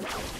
Let's go.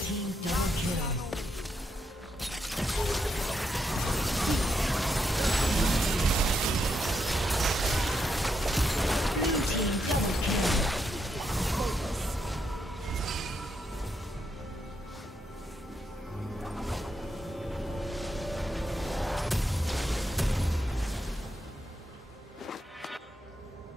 Team double kill.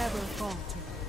Never falter.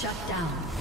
Shut down.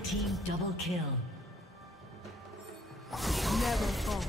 Red team double kill. Never fall.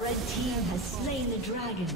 Red team has slain the dragon.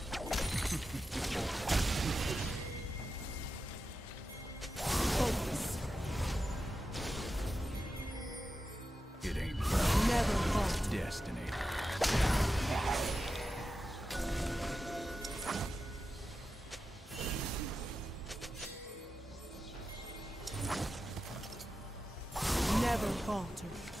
shelter.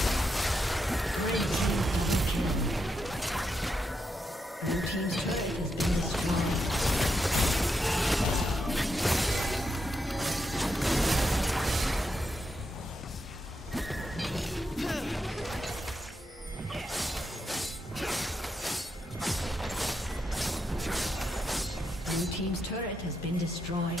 Destroyed.